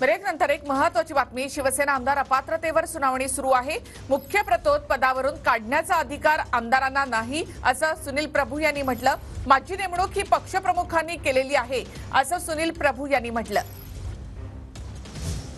ब्रेकनंतर एक महत्वाची बातमी. शिवसेना आमदार अपात्रतेवर सुनावणी सुरू आहे. मुख्य प्रतोद पदावरून काढण्याचा अधिकार आमदारांना नाही असं सुनील प्रभू यांनी म्हटलं. माझी नेमणूक ही पक्षप्रमुखांनी केलेली आहे असं सुनील प्रभू यांनी म्हटलं.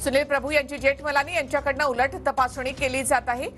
सुनील प्रभू यांची जेठमलानी यांच्याकडनं उलट तपासणी केली जात आहे.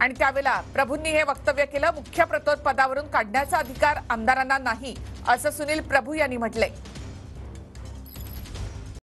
आणि त्यावेळेला प्रभूंनी हे वक्तव्य केलं मुख्य प्रतोद पदावरून काढण्याचा अधिकार आमदारांना नाही असं सुनील प्रभू यांनी म्हटलंय.